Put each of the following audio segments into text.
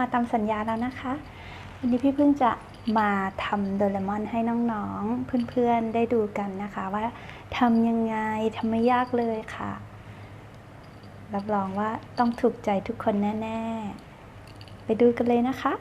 มาตามสัญญาแล้วนะคะ วันนี้พี่เพิ่งจะมาทำโดเรมอนให้น้องๆ เพื่อนๆ ได้ดูกันนะคะ ว่าทำยังไงทำไม่ยากเลยค่ะ รับรองว่าต้องถูกใจทุกคนแน่ ๆ ไปดูกันเลยนะคะ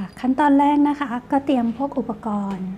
ค่ะขั้นตอนแรกนะคะ ก็เตรียมพวกอุปกรณ์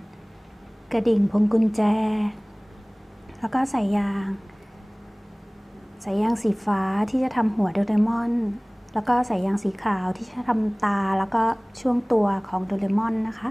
กระดิ่งพวงกุญแจ แล้วก็สายยาง สายยางสีฟ้าที่จะทำหัวโดเรมอน แล้วก็สายยางสีขาวที่จะทำตาแล้วก็ช่วงตัวของโดเรมอนนะคะ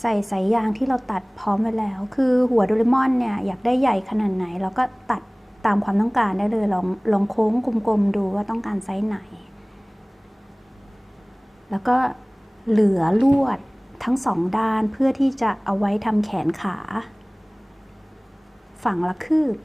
ใส่สายยางที่เราตัดพร้อมไว้แล้ว คือหัวโดเรมอนเนี่ยอยากได้ใหญ่ขนาดไหน เราก็ตัดตามความต้องการได้เลยลองลองโค้งกลมๆดูว่าต้องการไซส์ไหน แล้วก็เหลือลวดทั้งสองด้านเพื่อที่จะเอาไว้ทำแขนขา ฝั่งละคืบ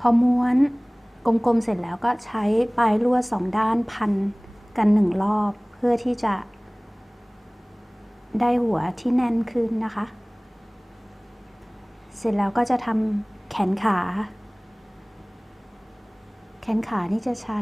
พอม้วนกลมๆเสร็จแล้วก็ใช้ปลายลวดสองด้านพันกันหนึ่งรอบเพื่อที่จะ ได้หัวที่แน่นขึ้นนะคะ เสร็จแล้วก็จะทำแขนขา แขนขานี่จะใช้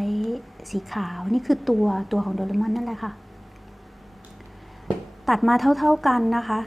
สีขาวนี่คือตัวตัวของโดเรมอนนั่นแหละค่ะ ตัดมาเท่า ๆกันนะคะ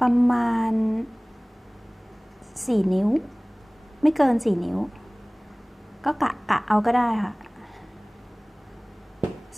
ประมาณ 4 นิ้ว ไม่เกิน 4 นิ้ว ก็กะกะเอาก็ได้ค่ะ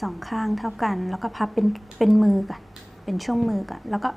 สองข้างเท่ากัน แล้วก็พับเป็นเป็นมือกัน เป็นช่วงมือกัน แล้วก็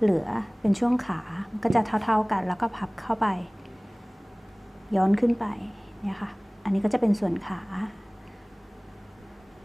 เหลือเป็นช่วงขา มันก็จะเท่าๆกัน แล้วก็พับเข้าไป ย้อนขึ้นไปเนี่ยค่ะ อันนี้ก็จะเป็นส่วนขา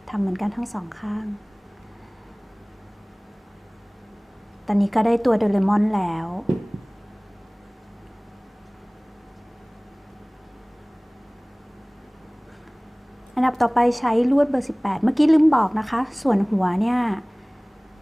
ทำเหมือนกันทั้งสองข้าง ตอนนี้ก็ได้ตัวโดเรมอนแล้ว อันดับต่อไปใช้ลวดเบอร์ 18 เมื่อกี้ลืมบอกนะคะ ส่วนหัวเนี่ย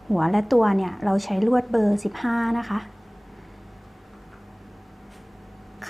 หัวและตัวเนี่ย เราใช้ลวดเบอร์ 15 นะคะ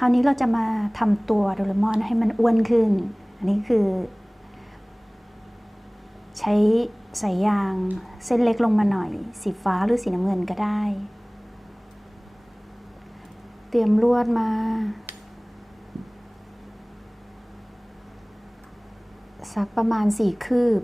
คราวนี้เราจะมาทำตัวโดเรมอนให้มันอ้วนขึ้น อันนี้คือ ใช้สายยางเส้นเล็กลงมาหน่อย สีฟ้าหรือสีน้ำเงินก็ได้ เตรียมลวดมา สักประมาณสี่คืบ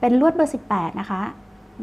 เป็นลวดเบอร์ 18 นะคะ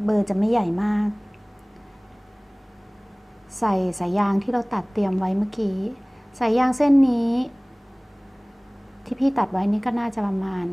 เบอร์จะไม่ใหญ่มาก ใส่สายยางที่เราตัดเตรียมไว้เมื่อกี้ สายยางเส้นนี้ ที่พี่ตัดไว้นี่ก็น่าจะประมาณ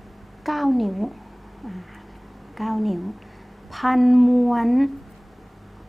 9 นิ้วอ่า9นิ้ว พันม้วน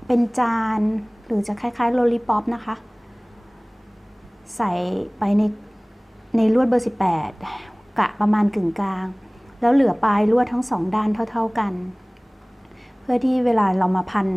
เป็นจานหรือจะคล้ายๆโลลิปอปนะคะ ใส่ไปในในลวดเบอร์ 18 กะประมาณกึ่งกลาง แล้วเหลือปลายลวดทั้งสองด้านเท่า ๆกัน เพื่อที่เวลาเรามาพัน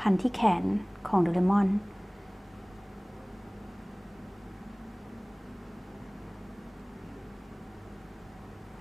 พันที่แขนของโดเรมอน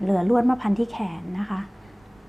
เหลือลวดมาพันที่แขนนะคะ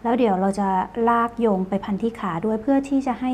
แล้วเดี๋ยวเราจะลากโยงไปพันที่ขาด้วยเพื่อที่จะให้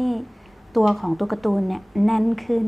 ตัวของตัวการ์ตูนเนี่ยแน่นขึ้น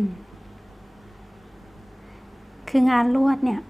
คืองานลวดเนี่ย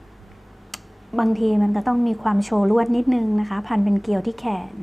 บางทีมันก็ต้องมีความโชว์ลวดนิดนึงนะคะ พันเป็นเกลียวที่แขน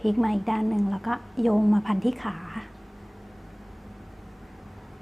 พลิกมาอีกด้านหนึ่งแล้วก็โยงมาพันที่ขา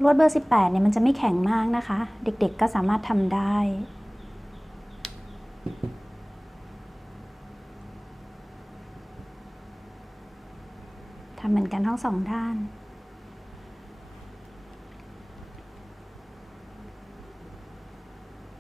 ลวดเบอร์ 18เนี่ยมันจะไม่แข็งมากนะคะ เด็กๆก็สามารถทำได้ ทำเหมือนกันทั้งสองด้าน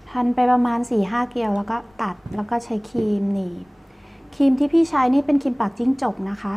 พันไปประมาณ 4-5 เกลียวแล้วก็ตัดแล้วก็ใช้ครีมหนีบครีมที่พี่ใช้นี่เป็นครีมปากจิ้งจกนะคะ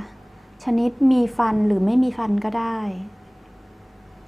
ชนิดมีฟันหรือไม่มีฟันก็ได้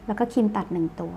แล้วก็ครีมตัดหนึ่งตัว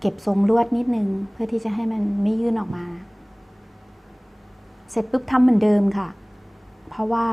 เก็บทรงลวดนิดนึง เพื่อที่จะให้มันไม่ยื่นออกมา เสร็จปุ๊บทำเหมือนเดิมค่ะ เพราะว่า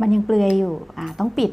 มันยังเปลือยอยู่อ่าต้องปิด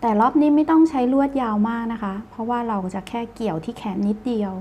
แต่รอบนี้ไม่ต้องใช้ลวดยาวมากนะคะ เพราะว่าเราจะแค่เกี่ยวที่แขนนิดเดียว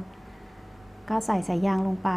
ก็ใส่สายยางลงไป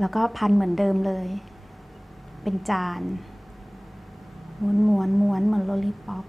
แล้วก็พันเหมือนเดิมเลย เป็นจาน ม้วนม้วนม้วนเหมือนโลลิปอป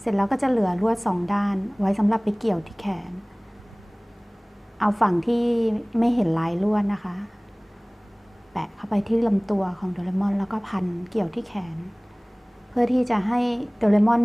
เสร็จแล้วก็จะเหลือลวดสองด้านไว้สำหรับไปเกี่ยวที่แขน เอาฝั่งที่ไม่เห็นลายลวดนะคะ แปะเข้าไปที่ลำตัวของโดเรมอนแล้วก็พันเกี่ยวที่แขน เพื่อที่จะให้โดเรมอน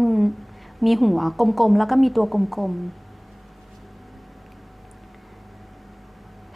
มีหัวกลมๆแล้วก็มีตัวกลมๆ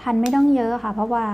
พันไม่ต้องเยอะค่ะ เพราะว่า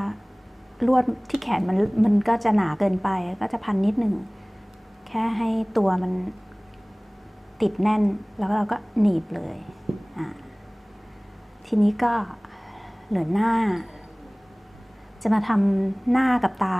ลวดที่แขนมันมันก็จะหนาเกินไป ก็จะพันนิดหนึ่ง แค่ให้ตัวมันติดแน่น แล้วเราก็หนีบเลยทีนี้ก็เหลือหน้า จะมาทำหน้ากับตา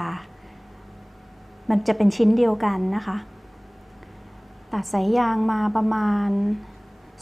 มันจะเป็นชิ้นเดียวกันนะคะ ตัดสายยางมาประมาณ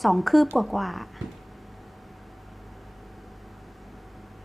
สองคืบกว่าๆ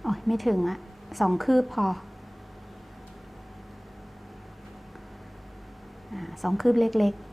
โอ้ยไม่ถึงอะสองคืบพออา สองคืบเล็กๆ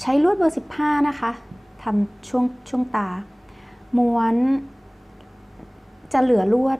ใช้ลวดเบอร์ 15 นะคะทำช่วงช่วงตา ม้วนจะเหลือลวด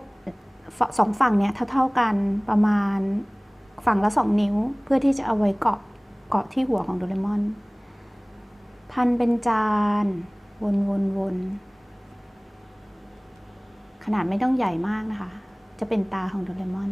สองฝั่งเนี้ยเท่าๆกันประมาณฝั่งละสองนิ้ว เพื่อที่จะเอาไว้เกาะเกาะที่หัวของโดเรมอน พันเป็นจาน วนวนวนขนาดไม่ต้องใหญ่มากนะคะ จะเป็นตาของโดเรมอน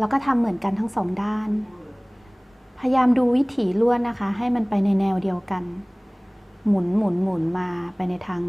แล้วก็ทำเหมือนกันทั้งสองด้าน พยายามดูวิถีลวดนะคะ ให้มันไปในแนวเดียวกัน หมุนหมุนหมุนมาไปในทาง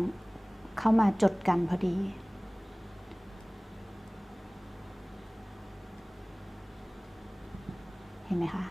เข้ามาจดกันพอดีเห็นไหมคะ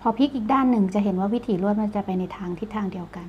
พอพลิกอีกด้านหนึ่งจะเห็นว่าวิถีลวดมันจะไปในทางทิศทางเดียวกัน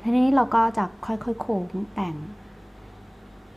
ทีนี้เราก็จะค่อยๆโค้งแต่ง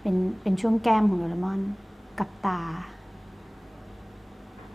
เป็นเป็นช่วงแก้มของโดเรมอน กับตา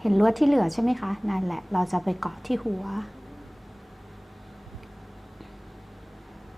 เห็นลวดที่เหลือใช่ไหมคะนั่นแหละเราจะไปเกาะที่หัว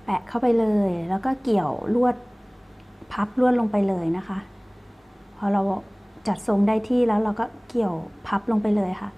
แปะเข้าไปเลยแล้วก็เกี่ยวลวดพับลวดลงไปเลยนะคะ พอเราจัดทรงได้ที่แล้วเราก็เกี่ยวพับลงไปเลยค่ะ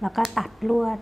แล้วก็ตัดลวด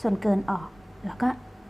ส่วนเกินออก แล้วก็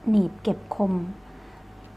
หนีบเก็บคม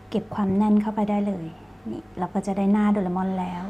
เก็บความแน่นเข้าไปได้เลยนี่เราก็จะได้หน้าโดเรมอนแล้ว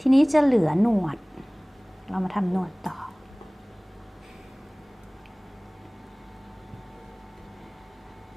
ทีนี้จะเหลือหนวด เรามาทำหนวดต่อ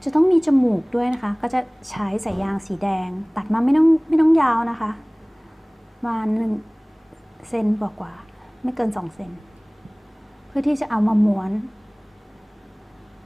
จะต้องมีจมูกด้วยนะคะ ก็จะใช้สายยางสีแดง ตัดมาไม่ต้องไม่ต้องยาวนะคะประมาณหนึ่งเซนกว่ากว่า ไม่เกินสองเซนเพื่อที่จะเอามาม้วน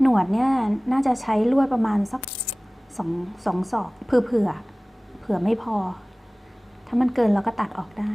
หนวดเนี่ยน่าจะใช้ลวดประมาณสัก สองสองศอกเผื่อเผื่อเผื่อไม่พอ ถ้ามันเกินเราก็ตัดออกได้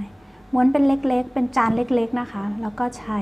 ม้วนเป็นเล็กๆ เป็นจานเล็กๆนะคะ แล้วก็ใช้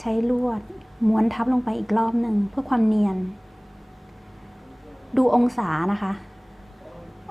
ใช้ลวด ม้วนทับลงไปอีกรอบหนึ่งเพื่อความเนียน ดูองศานะคะ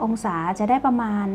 องศาจะได้ประมาณ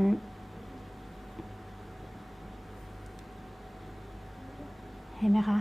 เห็นไหมคะ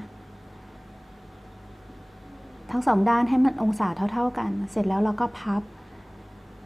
ทั้งสองด้านให้มันองศาเท่า ๆกัน เสร็จแล้วเราก็พับ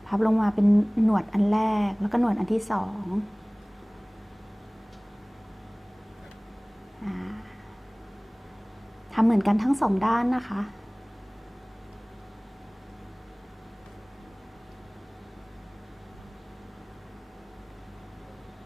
พับลงมาเป็นหนวดอันแรก แล้วก็หนวดอันที่สองทำเหมือนกันทั้งสองด้านนะคะ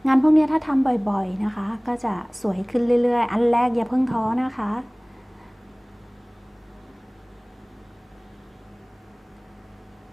งานพวกนี้ถ้าทำบ่อยๆนะคะ ก็จะสวยขึ้นเรื่อยๆ อันแรกอย่าเพิ่งท้อนะคะ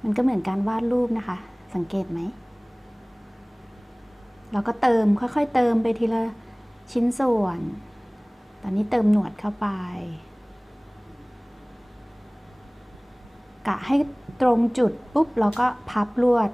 มันก็เหมือนการวาดรูปนะคะ สังเกตไหม เราก็เติมค่อยๆ เติมไปทีละชิ้นส่วน ตอนนี้เติมหนวดเข้าไป กะให้ตรงจุดปุ๊บเราก็พับลวด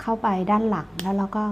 เข้าไปด้านหลังแล้วเราก็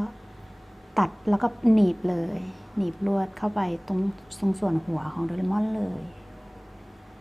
ตัดแล้วก็หนีบเลย หนีบลวดเข้าไปตรงตรงส่วนหัวของโดเรมอนเลย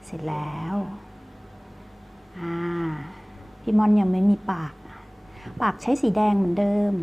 เสร็จแล้วอ่า พี่มอนยังไม่มีปาก ปากใช้สีแดงเหมือนเดิม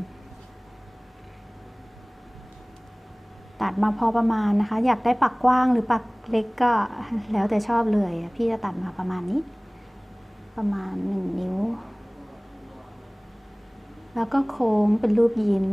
ตัดมาพอประมาณนะคะ อยากได้ปากกว้างหรือปากเล็กก็แล้วแต่ชอบเลย พี่จะตัดมาประมาณนี้ ประมาณหนึ่งนิ้ว แล้วก็โค้งเป็นรูปยิ้ม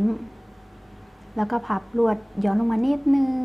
แล้วก็พับลวดย้อนลงมานิดนึง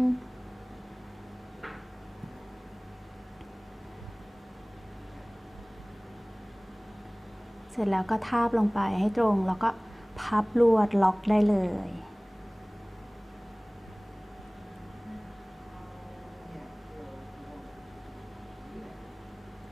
เสร็จแล้วก็ทาบลงไปให้ตรง แล้วก็พับลวดล็อกได้เลย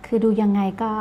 คือดูยังไงก็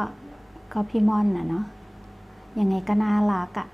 ก็พี่ม่อนน่ะเนาะยังไงก็น่ารักอะ่ะ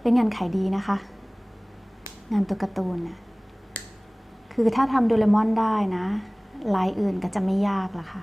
เป็นงานขายดีนะคะ งานตัวการ์ตูนน่ะคือถ้าทำโดเรมอนได้นะ ลายอื่นก็จะไม่ยากละค่ะ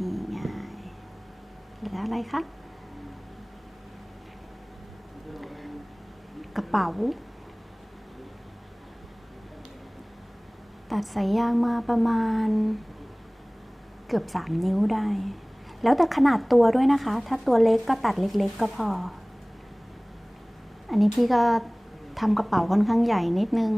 นี่ไงเหลืออะไรคะ กระเป๋า ตัดสายยางมาประมาณ เกือบสามนิ้วได้ แล้วแต่ขนาดตัวด้วยนะคะ ถ้าตัวเล็กก็ตัดเล็กๆก็พอ อันนี้พี่ก็ทำกระเป๋าค่อนข้างใหญ่นิดนึง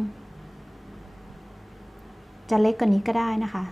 จะเล็กกว่านี้ก็ได้นะคะ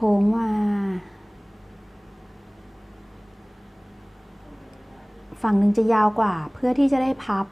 โค้งมา ฝั่งหนึ่งจะยาวกว่า เพื่อที่จะได้พับ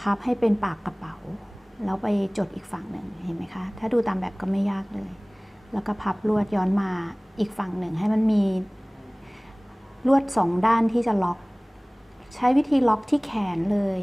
พับให้เป็นปากกระเป๋า แล้วไปจดอีกฝั่งหนึ่งเห็นไหมคะ ถ้าดูตามแบบก็ไม่ยากเลย แล้วก็พับลวดย้อนมาอีกฝั่งหนึ่งให้มันมีลวดสองด้านที่จะล็อก ใช้วิธีล็อกที่แขนเลย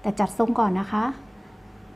แต่จัดทรงก่อนนะคะ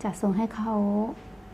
จัดทรงให้เขา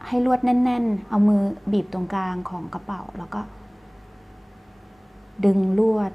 ให้ลวดแน่น ๆ เอามือบีบตรงกลางของกระเป๋า แล้วก็ ดึงลวด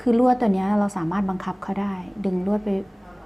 คือลวดตัวนี้เราสามารถบังคับเขาได้ ดึงลวดไป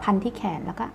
พันที่แขนแล้วก็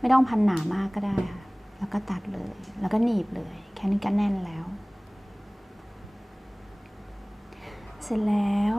ไม่ต้องพันหนามากก็ได้ค่ะ แล้วก็ตัดเลย แล้วก็หนีบเลย แค่นี้ก็แน่นแล้ว เสร็จแล้ว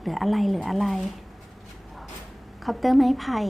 เหลืออะไรเหลืออะไรคอปเตอร์ไม้ไผ่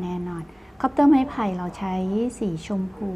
แน่นอนคอปเตอร์ไม้ไผ่เราใช้สีชมพู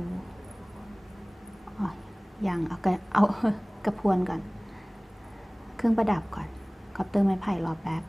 อ๋อยังเอากระเอากระพวนก่อน เครื่องประดับก่อนคอปเตอร์ไม้ไผ่รอแป๊บ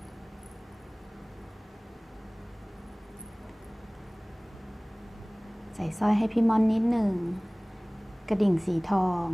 ใส่สร้อยให้พี่มอนนิดหนึ่ง กระดิ่งสีทอง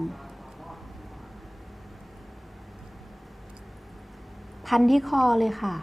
พันที่คอเลยค่ะ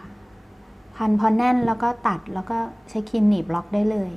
พันพอแน่นแล้วก็ตัดแล้วก็ใช้ครีมหนีบล็อกได้เลย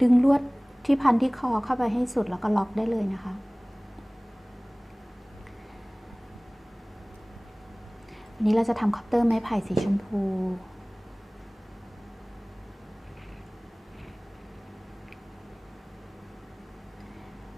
ดึงลวดที่พันที่คอเข้าไปให้สุดแล้วก็ล็อกได้เลยนะคะ วันนี้เราจะทำคอปเตอร์ไม้ไผ่สีชมพู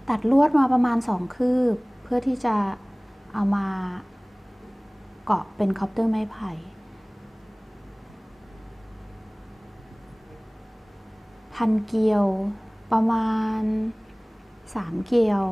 ตัดลวดมาประมาณสองคืบ เพื่อที่จะเอามาเกาะเป็นคอปเตอร์ไม้ไผ่ พันเกลียว ประมาณสามเกลียว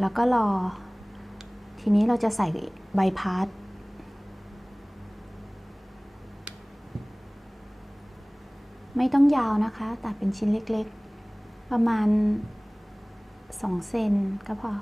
แล้วก็รอ ทีนี้เราจะใส่ใบพัดไม่ต้องยาวนะคะ ตัดเป็นชิ้นเล็กๆ ประมาณ 2เซนก็พอ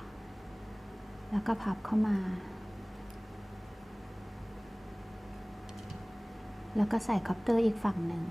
แล้วก็พับเข้ามา แล้วก็ใส่คอปเตอร์อีกฝั่งหนึ่ง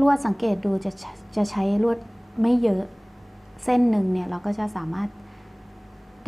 ลวดสังเกตดูจะจะใช้ลวดไม่เยอะเส้นหนึ่งเนี่ย เราก็จะสามารถ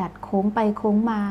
ดัดโค้งไปโค้งมา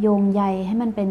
โยงใยให้มันเป็น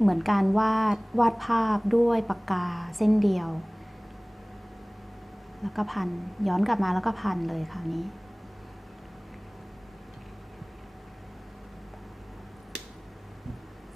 เหมือนการวาดวาดภาพด้วยปากกาเส้นเดียว แล้วก็พัน ย้อนกลับมาแล้วก็พันเลยคราวนี้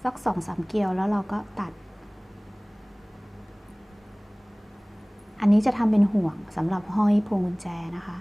สักสองสามเกลียวแล้วเราก็ตัด อันนี้จะทำเป็นห่วงสำหรับห้อยพวงกุญแจนะคะ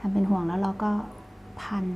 ทำเป็นห่วงแล้วเราก็พัน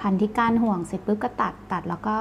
พันที่ก้านห่วงเสร็จปุ๊บก็ตัดตัดแล้วก็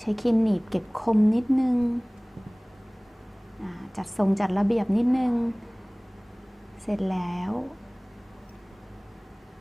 ใช้ครีมหนีบเก็บคมนิดนึงจัดทรงจัดระเบียบนิดนึง เสร็จแล้ว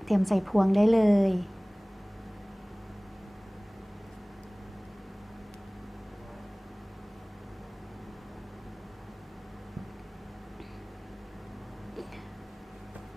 เตรียมใส่พวงได้เลย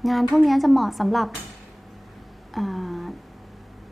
งานพวกนี้จะเหมาะสำหรับ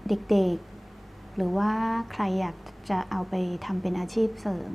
เด็กๆ หรือว่าใครอยากจะเอาไปทำเป็นอาชีพเสริม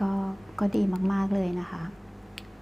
ก็ก็ดีมาก ๆ เลยนะคะ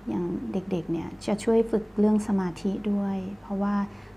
อย่างเด็กๆเนี่ยจะช่วยฝึกเรื่องสมาธิด้วย เพราะว่า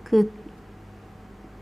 คือ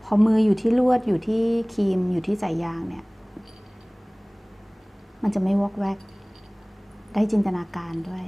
พอมืออยู่ที่ลวดอยู่ที่ครีมอยู่ที่สายยางเนี่ย มันจะไม่วอกแวก ได้จินตนาการด้วย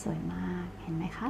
สวยมากเห็นไหมคะ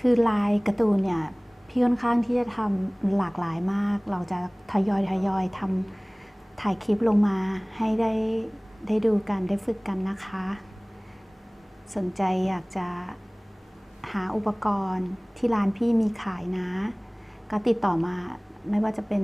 คือลายการ์ตูนเนี่ยพี่ค่อนข้างที่จะทำหลากหลายมาก เราจะทยอยทยอยทำถ่ายคลิปลงมาให้ได้ได้ดูกันได้ฝึกกันนะคะ สนใจอยากจะหาอุปกรณ์ที่ร้านพี่มีขายนะ ก็ติดต่อมาไม่ว่าจะเป็น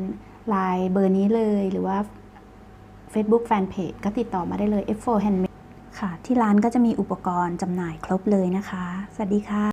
ไลน์เบอร์นี้เลยหรือว่า Facebook Fanpage ก็ติดต่อมาได้เลย F4 Handmade ค่ะ ที่ร้านก็จะมีอุปกรณ์จำหน่ายครบเลยนะคะ สวัสดีค่ะ